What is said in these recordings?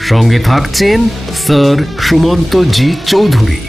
সঙ্গে থাকছেন স্যার সুমন্ত জি চৌধুরী।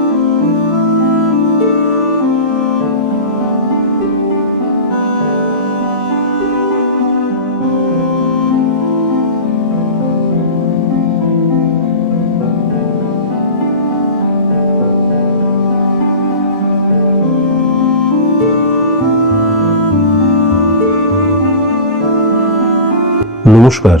নমস্কার।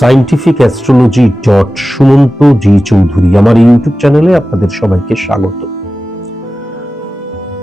Scientific astrology dot Sumanta G Chowdhury, আমার ইউটিউব চ্যানেলে আপনাদের সবাইকে স্বাগত।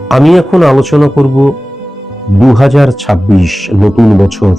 আমি এখন আলোচনা করব দু নতুন বছর।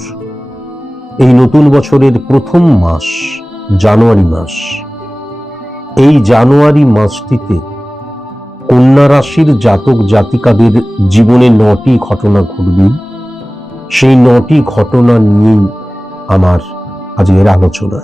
এই নতুন বছরের প্রথম মাস, জানুয়ারি মাস। এই জানুয়ারি মাসটিতে কন্যা রাশির জাতক জাতিকাদের জীবনে নটি ঘটনা ঘটবে। সেই নটি ঘটনা নিয়েই আমার আজকের আলোচনা।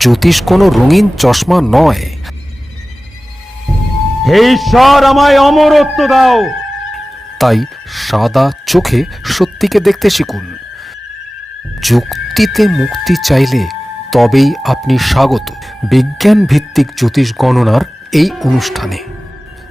জ্যোতিষ কোনো রঙিন চশমা নয়। হে ঈশ্বর আমায় অমরত্ব দাও। তাই সাদা চোখে সত্যিকে দেখতে শিখুন। যুক্তিতে মুক্তি চাইলে তবেই আপনি স্বাগত। বিজ্ঞান ভিত্তিক জ্যোতিষ গণনার এই অনুষ্ঠানে।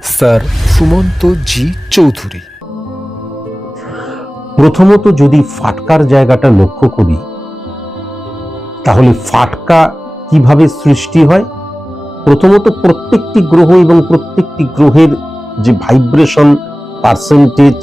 Sir Sumanta G Chowdhury. প্রথমত যদি ফাটকার জায়গাটা লক্ষ্য করি তাহলে ফাটকা কীভাবে সৃষ্টি হয়? প্রথমত প্রত্যেকটি গ্রহ এবং প্রত্যেকটি গ্রহের যে ভাইব্রেশন পার্সেন্টেজ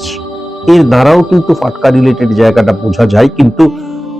এর দ্বারাও কিন্তু ফাটকা রিলেটেড জায়গাটা বোঝা যায়। কিন্তু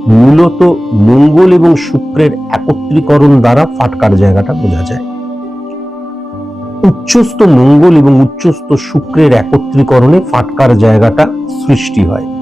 মূলত মঙ্গল এবং শুক্রের একত্রীকরণ দ্বারা ফাটকার জায়গাটা বোঝা যায়। উচ্চস্থ মঙ্গল এবং উচ্চস্থ শুক্রের একত্রীকরণে ফাটকার জায়গাটা সৃষ্টি হয়।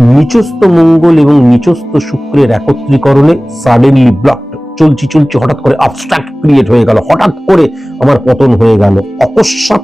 নিচস্থ মঙ্গল এবং নিচস্থ শুক্রের একত্রীকরণে সাডেনলি ব্লকড চলছি চলছি, হঠাৎ করে আবস্ট্রাক্ট ক্রিয়েট হয়ে গেল, হঠাৎ করে আমার পতন হয়ে গেল। অকস্মাৎ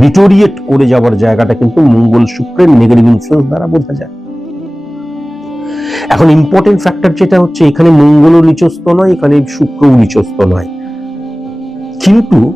ডিটোরিয়েট করে যাওয়ার জায়গাটা কিন্তু মঙ্গল শুক্রের নেগেটিভ ইনফ্লুয়েন্স দ্বারা বোঝা যায়। এখন ইম্পর্টেন্ট ফ্যাক্টর যেটা হচ্ছে, এখানে মঙ্গলও নিচস্থ নয়, এখানে শুক্রও নিচস্থ নয়। কিন্তু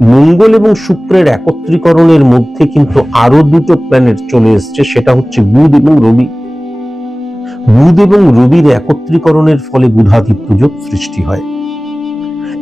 মঙ্গল এবং শুক্রের একত্রীকরণের মধ্যে কিন্তু আরও দুটো প্ল্যানেট চলে এসছে, সেটা হচ্ছে বুধ এবং রবি। বুধ এবং রবির একত্রীকরণের ফলে বুধাদিত্য যোগ সৃষ্টি হয়।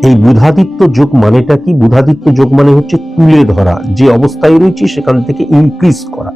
এই বুধাদিত্য যোগ মানেটা কি? বুধাদিত্য যোগ মানে হচ্ছে তুলে ধরা, যে অবস্থায় রয়েছে সেখান থেকে ইনক্রিজ করা।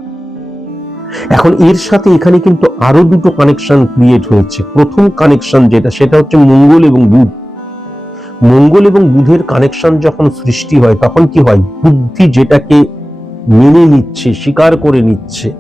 এখন এর সাথে এখানে কিন্তু আরও দুটো কানেকশন ক্রিয়েট হয়েছে। প্রথম কানেকশন যেটা, সেটা হচ্ছে মঙ্গল এবং বুধ। মঙ্গল এবং বুধের কানেকশন যখন সৃষ্টি হয়, তখন কি হয়? বুদ্ধি যেটাকে মেনে নিচ্ছে, স্বীকার করে নিচ্ছে।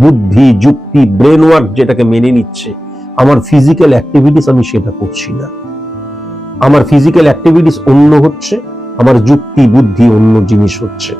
বুদ্ধি, যুক্তি ব্রেন ওয়ার্ক যেটাকে মেনে নিচ্ছে। আমার ফিজিক্যাল অ্যাক্টিভিটিস আমি সেটা করছি না। আমার ফিজিক্যাল অ্যাক্টিভিটিস অন্য হচ্ছে, আমার যুক্তি, বুদ্ধি অন্য জিনিস হচ্ছে।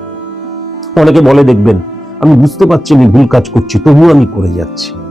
অনেকে বলে, দেখবেন, আমি বুঝতে পারছি, আমি ভুল কাজ করছি, তবুও আমি করে যাচ্ছি।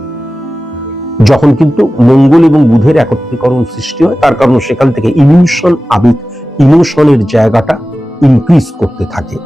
যখন কিন্তু মঙ্গল এবং বুধের একত্রীকরণ সৃষ্টি হয়, তার কারণ সেখান থেকে ইমোশন আবেগ ইমোশনের জায়গাটা ইনক্রিজ করতে থাকে।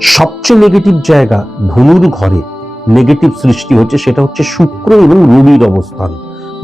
সবচেয়ে নেগেটিভ জায়গা ধনুর ঘরে নেগেটিভ সৃষ্টি হচ্ছে, সেটা হচ্ছে শুক্র এবং রবির অবস্থান।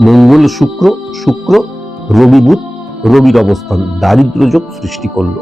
মঙ্গল শুক্র শুক্র, রবি বুধ, রবির অবস্থান, দারিদ্র যোগ সৃষ্টি করল।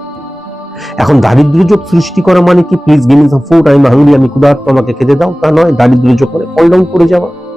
এখন দারিদ্র যোগ সৃষ্টি করা মানে কি? Please give me some food I am আমি ক্ষুধার্ত, আমাকে খেতে দাও। তা নয়, দারিদ্র যোগ মানে ফল ডাউন করে যাওয়া।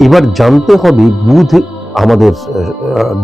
এবার জানতে হবে বুধ আমাদের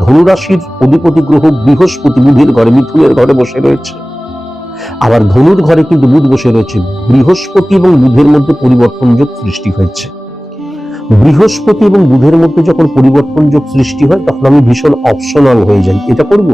ধনুরাশির অধিপতি গ্রহ বৃহস্পতি, বুধের ঘরে, মিথুনের ঘরে বসে রয়েছে। আবার ধনুর ঘরে কিন্তু বুধ বসে রয়েছে। বৃহস্পতি এবং বুধের মধ্যে পরিবর্তন যোগ সৃষ্টি হয়েছে। বৃহস্পতি এবং বুধের মধ্যে যখন পরিবর্তন যোগ সৃষ্টি হয়, তখন আমি ভীষণ অপশনাল হয়ে যাই। এটা করব?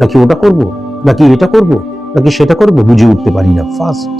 নাকি ওটা করব? নাকি এটা করব? নাকি সেটা করব? বুঝে উঠতে পারি না। ফার্স্ট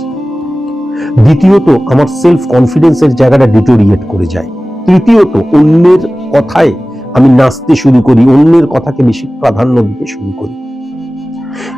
দ্বিতীয়ত, আমার সেলফ কনফিডেন্সের জায়গাটা ডিটোরিয়েট করে যায়। তৃতীয়ত, অন্যের কথায় আমি নাচতে শুরু করি, অন্যের কথাকে বেশি প্রাধান্য দিতে শুরু করি।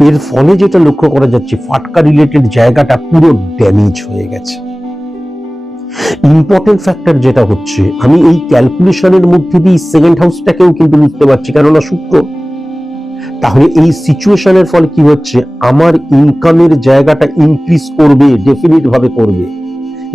এর ফলে যেটা লক্ষ্য করা যাচ্ছে, ফাটকা রিলেটেড জায়গাটা পুরো ড্যামেজ হয়ে গেছে। ইম্পর্টেন্ট ফ্যাক্টর যেটা হচ্ছে, আমি এই ক্যালকুলেশনের মধ্যে দিয়ে সেকেন্ড হাউসটাকেও কিন্তু বুঝতে পারছি, কেননা শুক্র তাহলে এই সিচুয়েশনের ফলে কি হচ্ছে, আমার ইনকামের জায়গাটা ইনক্রিজ করবে ডেফিনিট ভাবে করবে।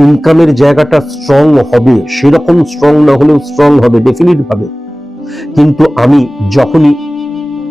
ইনকামের জায়গাটা স্ট্রং হবে, সেরকম স্ট্রং না হলেও স্ট্রং হবে ভাবে। কিন্তু আমি যখনই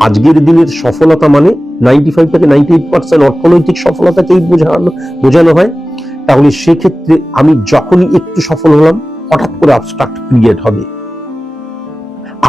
আজকের দিনের সফলতা মানে নাইনটি ফাইভ থেকে নাইনটি এইট পার্সেন্ট অর্থনৈতিক সফলতাকেই বোঝানো বোঝানো হয়, তাহলে সেক্ষেত্রে আমি যখনই একটু সফল হলাম, হঠাৎ করে আবস্ট্রাক্ট ক্রিয়েট হবে।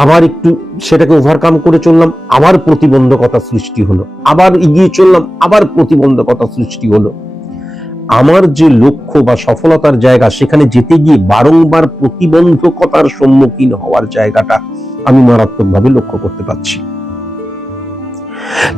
আবার একটু সেটাকে ওভারকাম করে চললাম, আবার প্রতিবন্ধকতা সৃষ্টি হলো। আবার এগিয়ে চললাম, আবার প্রতিবন্ধকতা সৃষ্টি হলো। আমার যে লক্ষ্য বা সফলতার জায়গা, সেখানে যেতে গিয়ে বারংবার প্রতিবন্ধকতার সম্মুখীন হওয়ার জায়গাটা আমি মারাত্মকভাবে লক্ষ্য করতে পারছি।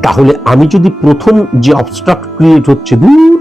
তাহলে আমি যদি প্রথম যে অবস্ট্রাক্ট ক্রিয়েট হচ্ছে দূর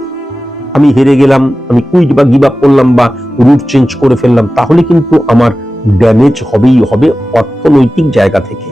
আমি হেরে গেলাম, আমি কুইট বা গিভ আপ করলাম বা রুট চেঞ্জ করে ফেললাম, তাহলে কিন্তু আমার ড্যামেজ হবেই, হবে অর্থনৈতিক জায়গা থেকে।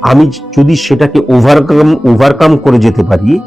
আমি যদি সেটাকে ওভারকাম ওভারকাম করে যেতে পারি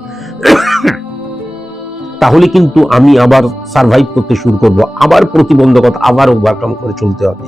তাহলে কিন্তু আমি আবার সার্ভাইভ করতে শুরু করব। আবার প্রতিবন্ধকতা আবার ওভারকাম করে চলতে হবে।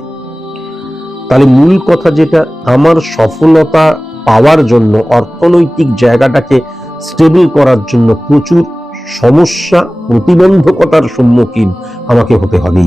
তাহলে মূল কথা যেটা, আমার সফলতা পাওয়ার জন্য, অর্থনৈতিক জায়গাটাকে স্টেবল করার জন্য প্রচুর সমস্যা, প্রতিবন্ধকতার সম্মুখীন আমাকে হতে হবে।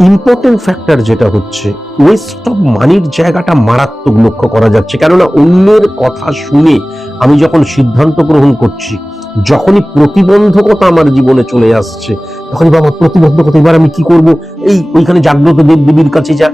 ইম্পর্টেন্ট ফ্যাক্টর যেটা হচ্ছে ওয়েস্ট অফ মানির জায়গাটা মারাত্মক লক্ষ্য করা যাচ্ছে। কেননা অন্যের কথা শুনে আমি যখন সিদ্ধান্ত গ্রহণ করছি যখনই প্রতিবন্ধকতা আমার জীবনে চলে আসছে, তখনই বাবা, প্রতিবন্ধকতা, এবার আমি কি করব? এই ওইখানে জাগ্রত দেব দেবীর কাছে যা,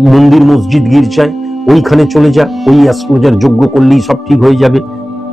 মন্দির, মসজিদ, গির্জায়, ওইখানে চলে যা, ওই অ্যাস্ট্রোলজার যোগ্য করলেই সব ঠিক হয়ে যাবে।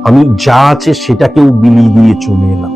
আমি যা আছে সেটাকেও বিলিয়ে দিয়ে চলে এলাম।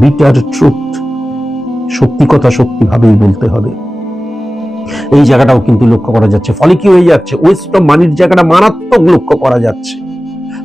বিটার ট্রুথ সত্যি কথা সত্যি ভাবেই বলতে হবে। এই জায়গাটাও কিন্তু লক্ষ্য করা যাচ্ছে। ফলে কি হয়ে যাচ্ছে? ওয়েস্ট অফ মানির জায়গাটা মারাত্মক লক্ষ্য করা যাচ্ছে।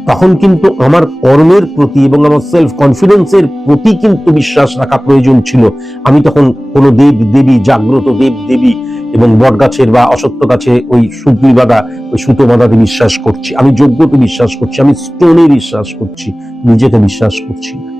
তখন কিন্তু আমার কর্মের প্রতি এবং আমার সেলফ কনফিডেন্সের প্রতি কিন্তু বিশ্বাস রাখা প্রয়োজন ছিল। আমি তখন কোনো দেব দেবী, জাগ্রত দেব দেবী এবং বট গাছের বা অসত্য গাছে ওই সুতলি বাঁধা, ওই সুতো বাঁধাতে বিশ্বাস করছি। আমি যোগ্যতে বিশ্বাস করছি, আমি স্টোনে বিশ্বাস করছি, নিজেকে বিশ্বাস করছি না।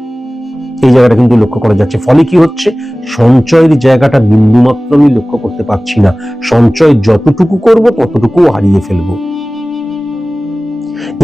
এই জায়গাটা কিন্তু লক্ষ্য করা যাচ্ছে। ফলে কি হচ্ছে? সঞ্চয়ের জায়গাটা বিন্দুমাত্র আমি লক্ষ্য করতে পারছি না। সঞ্চয় যতটুকু করব ততটুকু হারিয়ে ফেলব।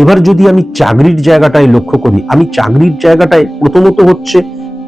এবার যদি আমি চাকরির জায়গাটায় লক্ষ্য করি, আমি চাকরির জায়গাটায় প্রথমত হচ্ছে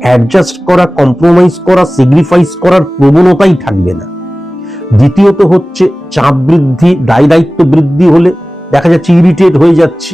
অ্যাডজাস্ট করা কম্প্রোমাইজ করা সেগ্রিফাইস করার প্রবণতাই থাকবে না। দ্বিতীয়ত হচ্ছে চাপ বৃদ্ধি, দায় দায়িত্ব বৃদ্ধি হলে দেখা যাচ্ছে ইরিটেট হয়ে যাচ্ছে।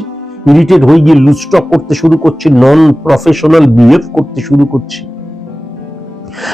ইরিটেট হয়ে গিয়ে লুস্টক করতে শুরু করছি নন প্রফেশনাল বিহেভ করতে শুরু করছি।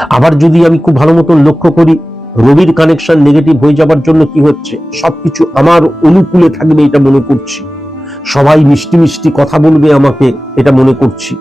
আবার যদি আমি খুব ভালো মতন লক্ষ্য করি, রবির কানেকশন নেগেটিভ হয়ে যাবার জন্য কি হচ্ছে? সবকিছু আমার অনুকূলে থাকবে এটা মনে করছি। সবাই মিষ্টি মিষ্টি কথা বলবে আমাকে, এটা মনে করছি।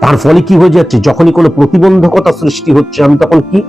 তার ফলে কি হয়ে যাচ্ছে? যখনই কোনো প্রতিবন্ধকতা সৃষ্টি হচ্ছে, আমি তখন কি?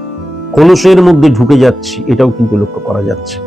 কলসের মধ্যে ঢুকে যাচ্ছি, এটাও কিন্তু লক্ষ্য করা যাচ্ছে।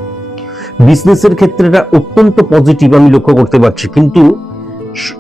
বিজনেসের ক্ষেত্রে এটা অত্যন্ত পজিটিভ আমি লক্ষ্য করতে পারছি। কিন্তু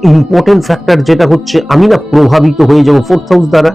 ইম্পর্টেন্ট ফ্যাক্টর যেটা হচ্ছে, আমি না প্রভাবিত হয়ে যাব ফোর্থ হাউস দ্বারা।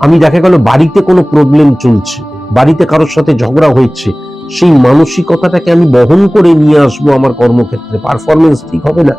আমি দেখা গেল বাড়িতে কোনো প্রবলেম চলছে, বাড়িতে কারোর সাথে ঝগড়া হয়েছে সেই মানসিকতাটাকে আমি বহন করে নিয়ে আসব আমার কর্মক্ষেত্রে। পারফরমেন্স ঠিক হবে না।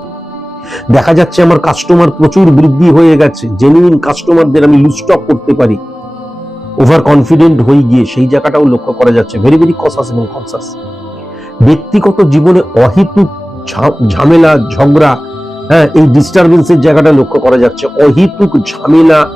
দেখা যাচ্ছে আমার কাস্টমার প্রচুর বৃদ্ধি হয়ে গেছে। জেনুইন কাস্টমারদের আমি লুস্টক করতে পারি। ওভার কনফিডেন্ট হয়ে গিয়ে সেই জায়গাটাও লক্ষ্য করা যাচ্ছে। ভেরি ভেরি কসাস এবং কনসাস ব্যক্তিগত জীবনে অহেতুক ঝামেলা, ঝগড়া হ্যাঁ এই ডিস্টারবেন্সের জায়গাটা লক্ষ্য করা যাচ্ছে। অহেতুক ঝামেলা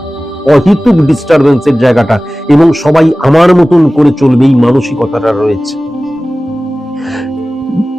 অহেতুক ডিস্টারবেন্সের জায়গাটা এবং সবাই আমার মতন করে চলবে এই মানসিকতাটা রয়েছে।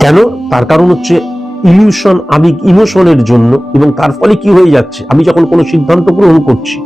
কেন? তার কারণ হচ্ছে ইলিউশন আবেগ ইমোশনের জন্য এবং তার ফলে কি হয়ে যাচ্ছে? আমি যখন কোনো সিদ্ধান্ত গ্রহণ করছি,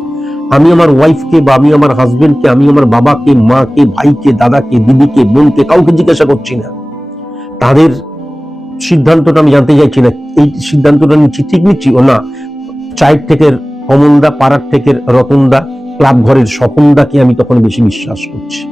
আমি আমার ওয়াইফকে বা আমি আমার হাজবেন্ডকে আমি আমার বাবাকে, মাকে, ভাইকে, দাদাকে, দিদিকে, বোনকে কাউকে জিজ্ঞাসা করছি না। তাদের সিদ্ধান্তটা আমি জানতে চাইছি না। এই সিদ্ধান্তটা নিচ্ছি ঠিক নিচ্ছি? ও না, চায়ের থেকে কমলদা পাড়ার থেকে রতনদা ক্লাব ঘরের স্বপনদাকে আমি তখন বেশি বিশ্বাস করছি।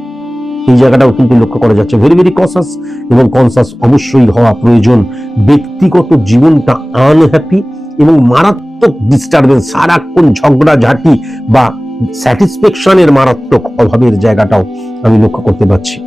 এই জায়গাটাও কিন্তু লক্ষ্য করা যাচ্ছে। ভেরি ভেরি কনসাস এবং কনসাস অবশ্যই হওয়া প্রয়োজন। ব্যক্তিগত জীবনটা আনহ্যাপি এবং মারাত্মক ডিস্টারবেন্স সারাক্ষণ ঝগড়া ঝাঁটি বা স্যাটিসফ্যাকশনের মারাত্মক অভাবের জায়গাটাও আমি লক্ষ্য করতে পারছি।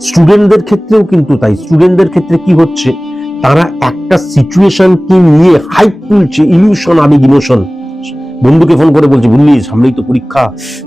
স্টুডেন্টদের ক্ষেত্রেও কিন্তু তাই। স্টুডেন্টদের ক্ষেত্রে কি হচ্ছে? তারা একটা সিচুয়েশনকে নিয়ে হাইপ তুলছে ইলিউশন আবেগ ইমোশন বন্ধুকে ফোন করে বলছে বুঝলি সামনেই তো পরীক্ষা।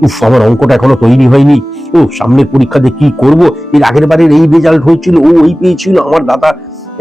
উফ, আমার অঙ্কটা এখনও তৈরি হয়নি। ও সামনের পরীক্ষাতে কি করব? এর আগের বারের এই রেজাল্ট হয়েছিল, ও ওই পেয়েছিল, আমার দাদা,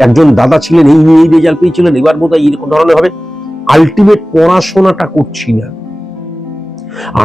একজন দাদা ছিলেন, এই নিয়ে এই রেজাল্ট পেয়েছিলেন, এবার বোধ হয় এরকম ধরনের হবে। আলটিমেট পড়াশোনাটা করছি না।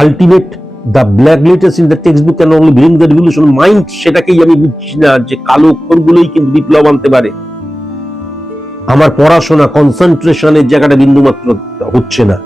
Ultimate the black letters in the text book can only bring the revolution mind সেটাকেই আমি বুঝছি না, যে কালো অক্ষরগুলোই কিন্তু বিপ্লব আনতে পারে। আমার পড়াশোনা কনসেন্ট্রেশনের জায়গাটা বিন্দুমাত্র হচ্ছে না।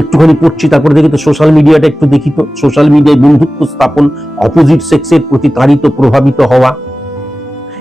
একটুখানি পড়ছি, তারপরে দেখি তো সোশ্যাল মিডিয়াটা একটু দেখি তো। সোশ্যাল মিডিয়ায় বন্ধুত্ব স্থাপন অপোজিট সেক্সের প্রতি তাড়িত প্রভাবিত হওয়া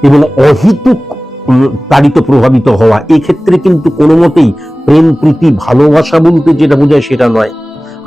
এবং অহিতুক তাড়িত প্রভাবিত হওয়া। এক্ষেত্রে কিন্তু কোনো মতেই প্রেম, প্রীতি, ভালোবাসা বলতে যেটা বোঝায় সেটা নয়।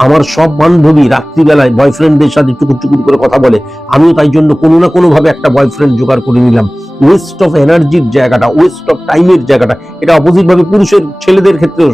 আমার সব বান্ধবী রাত্রিবেলায় বয়ফ্রেন্ডদের সাথে টুকুর টুকুর করে কথা বলে, আমিও তাই জন্য কোনো না কোনো ভাবে একটা বয়ফ্রেন্ড জোগাড় করে নিলাম। ওয়েস্ট অফ এনার্জির জায়গাটা ওয়েস্ট অফ টাইমের জায়গাটা, এটা অপোজিট ভাবে পুরুষের, ছেলেদের ক্ষেত্রেও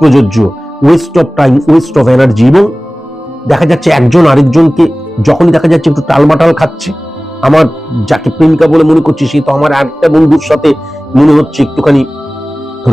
প্রযোজ্য। Waste of time waste of energy এবং দেখা যাচ্ছে একজন আরেকজনকে যখনই দেখা যাচ্ছে একটু টালমাটাল খাচ্ছে, আমার যাকে প্রেমিকা বলে মনে করছি, সে তো আমার আরেকটা বন্ধুর সাথে মনে হচ্ছে একটুখানি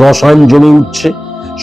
রসায়ন জমে উঠছে।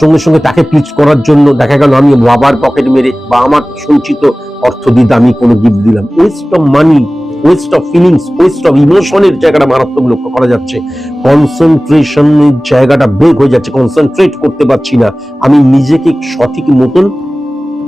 সঙ্গে সঙ্গে তাকে পিচ করার জন্য দেখা গেল আমি বাবার পকেট মেরে বা আমার সঞ্চিত অর্থ দিয়ে আমি কোনো গিফট দিলাম। Waste of money waste of feelings waste of ইমোশনের জায়গাটা মারাত্মক লক্ষ্য করা যাচ্ছে। কনসেন্ট্রেশনের জায়গাটা ব্রেক হয়ে যাচ্ছে। কনসেন্ট্রেট করতে পারছি না। আমি নিজেকে সঠিক মতন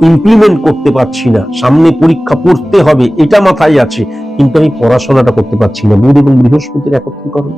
ইমপ্লিমেন্ট করতে পারছি না। সামনে পরীক্ষা পড়তে হবে, এটা মাথায় আছে। কিন্তু আমি পড়াশোনাটা করতে পারছি না। বুধ এবং বৃহস্পতির একত্রীকরণ।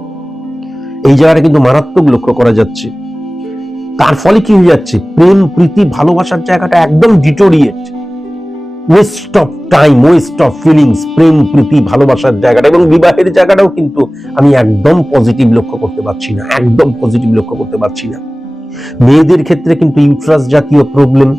এই জায়গাটা কিন্তু মারাত্মক লক্ষ্য করা যাচ্ছে। তার ফলে কি হয়ে যাচ্ছে? প্রেম, প্রীতি, ভালোবাসার জায়গাটা একদম deteriorate waste of time waste of feelings প্রেম, প্রীতি, ভালোবাসার জায়গাটা এবং বিবাহের জায়গাটাও কিন্তু আমি একদম পজিটিভ লক্ষ্য করতে পারছি না, একদম পজিটিভ লক্ষ্য করতে পারছি না। মেয়েদের ক্ষেত্রে কিন্তু ইউট্রাস জাতীয় problem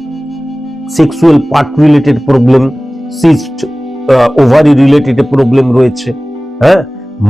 sexual part related problem cyst ovary related problem রয়েছে হ্যাঁ?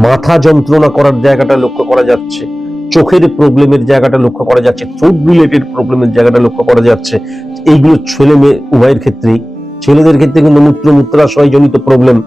মাথা যন্ত্রণা করার জায়গাটা লক্ষ্য করা যাচ্ছে, চোখের প্রবলেমের জায়গাটা লক্ষ্য করা যাচ্ছে থ্রোট রিলেটেড প্রবলেমের জায়গাটা লক্ষ্য করা যাচ্ছে, এইগুলো ছেলে মেয়ে উভয়ের ক্ষেত্রেই ছেলেদের ক্ষেত্রে কিন্তু মূত্র মূত্রাশয় জনিত প্রবলেম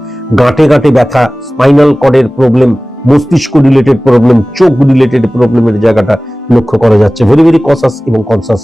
গাঁটে গাঁটে ব্যথা স্পাইনাল কর্ডের প্রবলেম মস্তিষ্ক রিলেটেড প্রবলেম চোখ রিলেটেড প্রবলেমের জায়গাটা লক্ষ্য করা যাচ্ছে। ভেরি ভেরি কসাস এবং কনসাস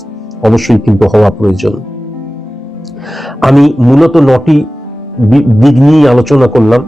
অবশ্যই কিন্তু হওয়া প্রয়োজন। আমি মূলত নটি দিক নিয়ে আলোচনা করলাম।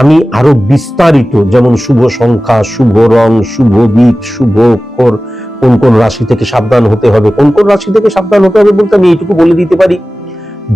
আমি আরও বিস্তারিত যেমন শুভ সংখ্যা, শুভ রং, শুভ দিক, শুভ অক্ষর, কোন কোন রাশি থেকে সাবধান হতে হবে, কোন কোন রাশি থেকে সাবধান হতে হবে বলতে আমি এইটুকু বলে দিতে পারি।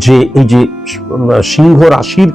যে এই যে সিংহ রাশির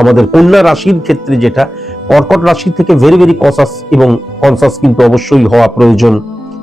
আমাদের কন্যা রাশির ক্ষেত্রে যেটা, কর্কট রাশি থেকে ভেরি ভেরি কসাস এবং কনসাস কিন্তু অবশ্যই হওয়া প্রয়োজন।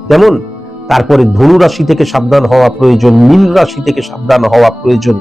তেমন তারপরে ধনু রাশি থেকে সাবধান হওয়া প্রয়োজন নীল রাশি থেকে সাবধান হওয়া প্রয়োজন।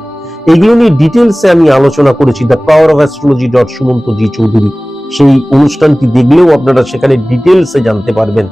এগুলো নিয়ে ডিটেলসে আমি আলোচনা করেছি the power of astrology dot Sumanta G Chowdhury. সেই অনুষ্ঠানটি দেখলেও আপনারা সেখানে ডিটেলসে জানতে পারবেন।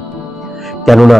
কেননা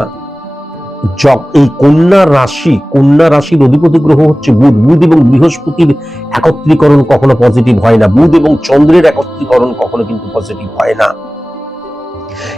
এই কন্যা রাশি, কন্যা রাশির অধিপতি গ্রহ হচ্ছে বুধ। বুধ এবং বৃহস্পতির একত্রীকরণ কখনো পজিটিভ হয় না। বুধ এবং চন্দ্রের একত্রীকরণ কখনো কিন্তু পজিটিভ হয় না।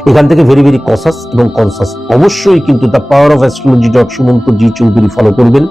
এখান থেকে ভেরি ভেরি কসাস এবং কনসাস অবশ্যই কিন্তু the power of astrology dot Sumanta G Chowdhury follow করবেন।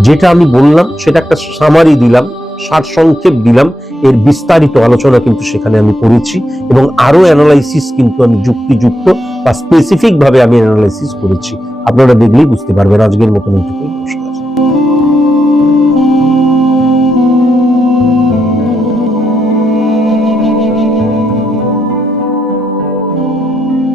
যেটা আমি বললাম, সেটা একটা সামারি দিলাম। সার সংক্ষেপ দিলাম। এর বিস্তারিত আলোচনা কিন্তু সেখানে আমি করেছি এবং আরও অ্যানালাইসিস কিন্তু আমি যুক্তিযুক্ত বা স্পেসিফিক ভাবে আমি অ্যানালাইসিস করেছি। আপনারা দেখলেই বুঝতে পারবেন। আজকের মতন একটু নমস্কার।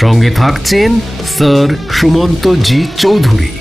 সঙ্গে থাকছেন স্যার সুমন্ত জি চৌধুরী।